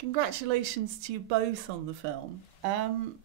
Congratulations to you both on the film. Um,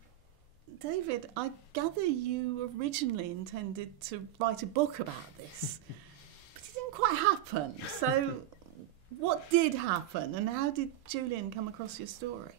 David, I gather you originally intended to write a book about this, but it didn't quite happen. So, what did happen, and how did Julian come across your story?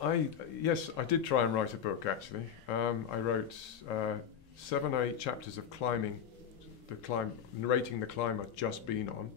I yes, I did try and write a book. Actually, um, I wrote uh, seven or eight chapters of climbing, the climb, narrating the climb I'd just been on,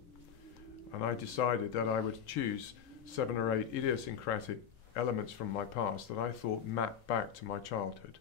and I decided that I would choose seven or eight idiosyncratic elements from my past that I thought mapped back to my childhood,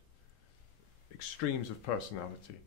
extremes of personality,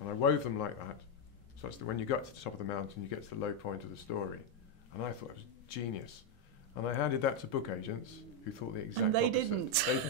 and I wove them like that, such that when you got to the top of the mountain, you get to the low point of the story, and I thought it was genius, and I handed that to book agents who thought the exact and they opposite. didn't. They,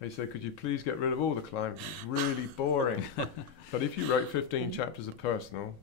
they said, could you please get rid of all the climbing? It's really boring. but if you wrote 15 mm. chapters of personal,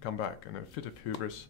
come back. And a fit of hubris,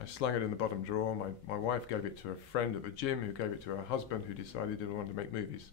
I slung it in the bottom drawer. My, my wife gave it to a friend at the gym who gave it to her husband who decided he wanted to make movies.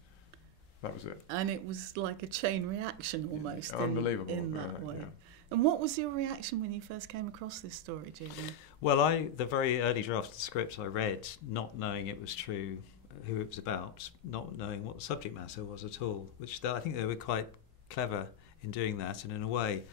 That was it. And it was like a chain reaction almost. in- Unbelievable. In, that right, way. yeah. And what was your reaction when you first came across this story, Julian? Well, I the very early draft of the script I read, not knowing it was true, who it was about, not knowing what the subject matter was at all. Which I think they were quite clever in doing that, and in a way,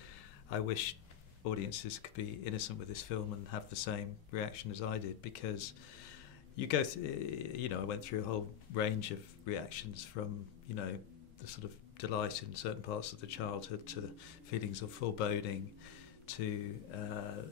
I wish audiences could be innocent with this film and have the same reaction as I did because you go, th- you know, I went through a whole range of reactions from you know the sort of delight in certain parts of the childhood to feelings of foreboding to uh,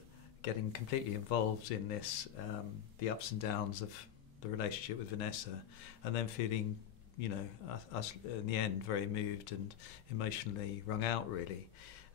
getting completely involved in this, um, the ups and downs of the relationship with Vanessa, and then feeling, you know, us, in the end very moved and emotionally wrung out really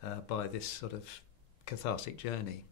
uh, by this sort of cathartic journey.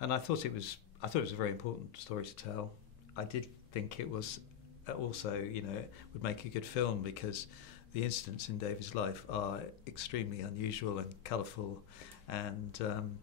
And I thought it was, I thought it was a very important story to tell. I did think it was uh, also, you know, would make a good film because the incidents in David's life are extremely unusual and colourful, and um,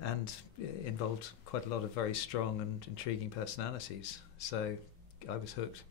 and involved quite a lot of very strong and intriguing personalities. So I was hooked.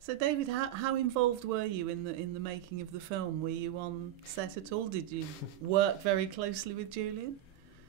So, David, how, how involved were you in the in the making of the film? Were you on set at all? Did you work very closely with Julian?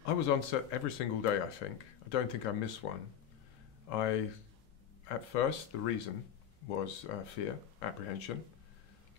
I was on set every single day, I think. I don't think I missed one. I, at first, the reason was uh, fear, apprehension.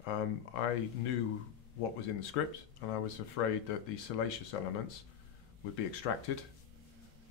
Um, I knew what was in the script, and I was afraid that the salacious elements would be extracted.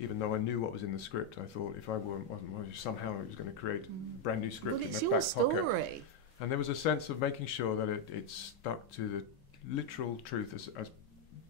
Even though I knew what was in the script, I thought if I weren't, wasn't, somehow it was going to create a brand new script well, in it's the your back pocket. And there was a sense of making sure that it, it stuck to the literal truth as, as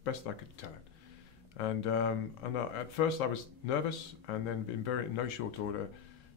best I could tell it. And, um, and uh, at first I was nervous, and then in very no short order,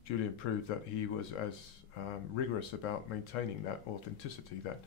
Julian proved that he was as um, rigorous about maintaining that authenticity, that,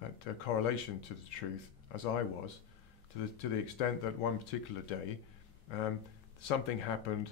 that uh, correlation to the truth as I was, to the, to the extent that one particular day um, something happened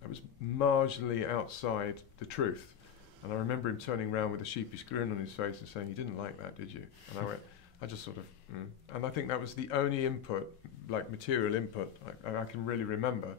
that was marginally outside the truth. And I remember him turning around with a sheepish grin on his face and saying, "You didn't like that, did you?" And I went, "I just sort of," mm. and I think that was the only input, like material input, I, I can really remember.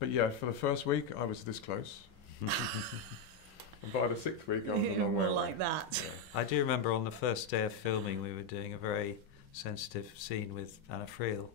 But yeah, for the first week, I was this close, and by the sixth week, I was a long way more away. like that. Yeah. I do remember on the first day of filming, we were doing a very sensitive scene with Anna Friel,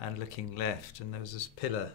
and looking left, and there was this pillar,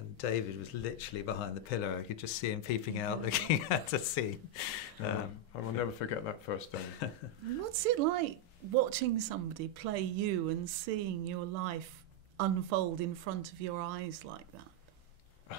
and David was literally behind the pillar. I could just see him peeping out, looking at the scene. Um, I will never forget that first day. What's it like watching somebody play you and seeing your life unfold in front of your eyes like that?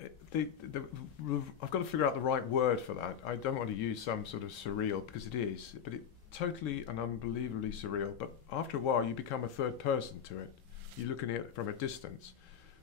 the, the, the, I've got to figure out the right word for that. I don't want to use some sort of surreal because it is, but it totally and unbelievably surreal. But after a while, you become a third person to it. You're looking at it from a distance.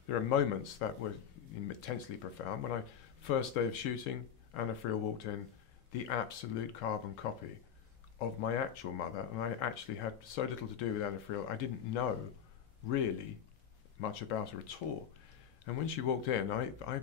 There are moments that were intensely profound. When I first day of shooting, Anna Friel walked in, the absolute carbon copy of my actual mother, and I actually had so little to do with Anna Friel. I didn't know really much about her at all. And when she walked in, I, I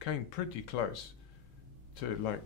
came pretty close to like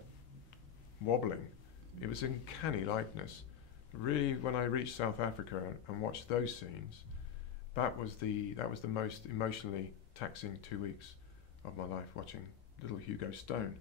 wobbling. It was uncanny likeness. Really, when I reached South Africa and watched those scenes, that was the that was the most emotionally taxing two weeks of my life. Watching little Hugo Stone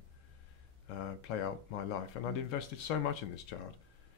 uh, play out my life, and I'd invested so much in this child.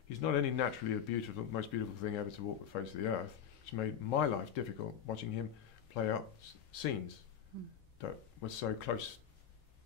He's not only naturally the beautiful, most beautiful thing ever to walk the face of the earth, which made my life difficult. Watching him play out scenes that were so close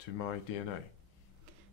to my DNA.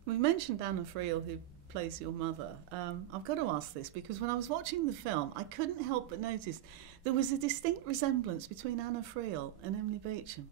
We mentioned Anna Friel, who plays your mother. Um, I've got to ask this because when I was watching the film, I couldn't help but notice there was a distinct resemblance between Anna Friel and Emily Beecham,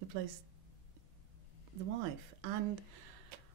who plays the wife. And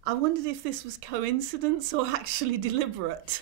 I wondered if this was coincidence or actually deliberate.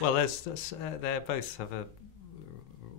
Well, there's, there's, uh, they both have a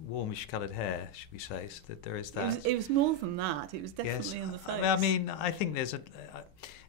warmish coloured hair, should we say? So that there is that. It was, it was more than that. It was definitely yes. in the face. I mean, I think there's a. Uh,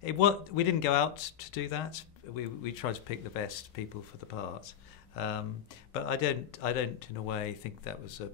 it what we didn't go out to do that. We we tried to pick the best people for the part, um, but I don't I don't in a way think that was a,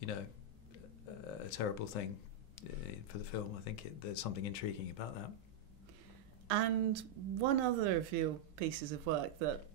you know, a, a terrible thing uh, for the film. I think it, there's something intriguing about that. And one other of your pieces of work that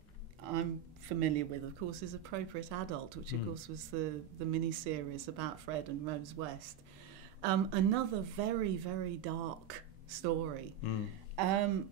I'm familiar with, of course, is Appropriate Adult, which, of Mm. course, was the, the mini series about Fred and Rose West. Um, another very, very dark story. Mm. Um,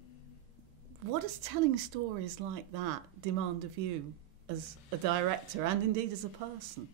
what does telling stories like that demand of you as a director and indeed as a person?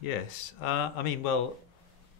Yes, uh, I mean, well,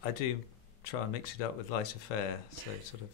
I do try and mix it up with lighter fare, so sort of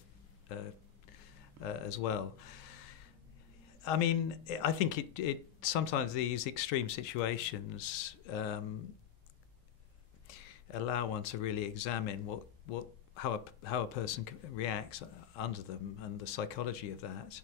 uh, uh, as well. I mean, I think it, it sometimes these extreme situations um, allow one to really examine what, what how a, how a person reacts under them and the psychology of that.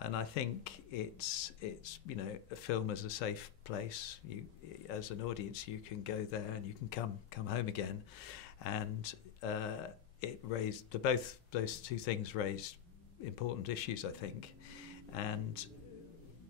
And I think it's it's you know a film is a safe place. You as an audience you can go there and you can come come home again, and uh, it raised the both those two things raised important issues I think, and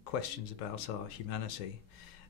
questions about our humanity,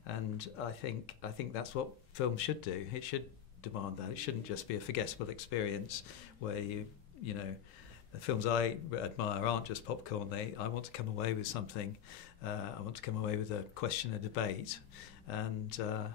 and I think I think that's what film should do. It should demand that. It shouldn't just be a forgettable experience where you you know the films I admire aren't just popcorn. They, I want to come away with something. Uh, I want to come away with a question, a debate, and uh,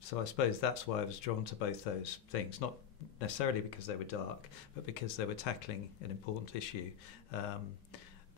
so I suppose that's why I was drawn to both those things. Not necessarily because they were dark, but because they were tackling an important issue um,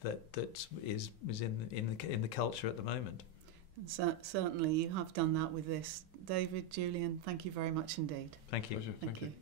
that that is is in in the in the culture at the moment. And cer- certainly, you have done that with this. David, Julian, thank you very much indeed. Thank you. Pleasure. Thank Thank you. you.